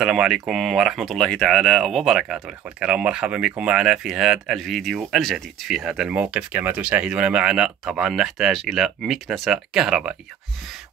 السلام عليكم ورحمة الله تعالى وبركاته. الأخوة الكرام مرحبا بكم معنا في هذا الفيديو الجديد في هذا الموقف كما تشاهدون معنا. طبعا نحتاج إلى مكنسة كهربائية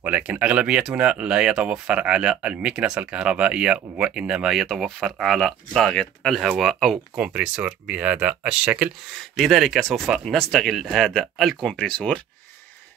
ولكن أغلبيتنا لا يتوفر على المكنسة الكهربائية وإنما يتوفر على ضاغط الهواء أو compresseur بهذا الشكل. لذلك سوف نستغل هذا ال compresseur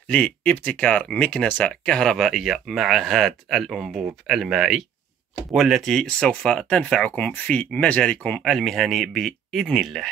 لابتكار مكنسة كهربائية مع هذا الأنبوب المائي. والتي سوف تنفعكم في مجالكم المهني بإذن الله.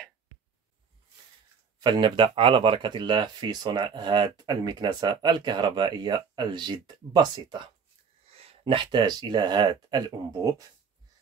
فلنبدأ على بركة الله في صنع هذه المكنسة الكهربائية الجد بسيطة. نحتاج إلى هذا الأنبوب.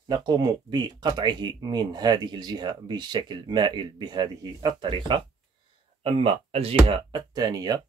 نقوم بقطعه من هذه الجهة بشكل مائل بهذه الطريقة. أما الجهة الثانية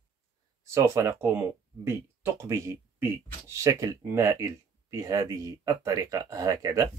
سوف نقوم بثقبه بشكل مائل بهذه الطريقة. هكذا.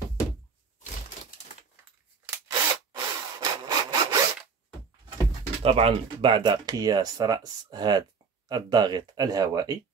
طبعا بعد قياس رأس هذا الضاغط الهوائي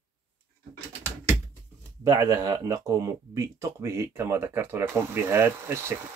بعدها نقوم بثقبه كما ذكرت لكم بهذا الشكل.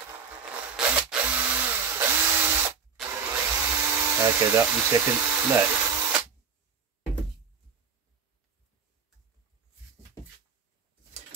هكذا بشكل مائل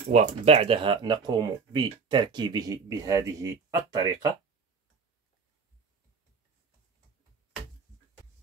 وبعدها نقوم بتركيبه بهذه الطريقة.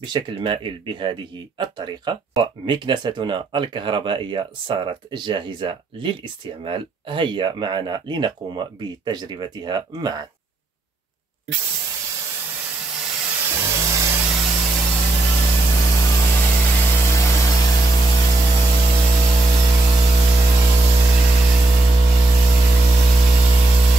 بشكل مائل بهذه الطريقة. ومكنستنا الكهربائية صارت جاهزة للاستعمال. هيا معنا لنقوم بتجربتها معا.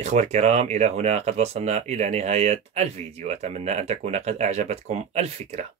إخوة الكرام إلى هنا قد وصلنا إلى نهاية الفيديو. أتمنى أن تكون قد أعجبتكم الفكرة.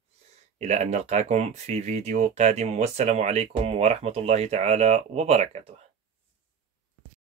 إلى أن نلقاكم في فيديو قادم والسلام عليكم ورحمة الله تعالى وبركاته.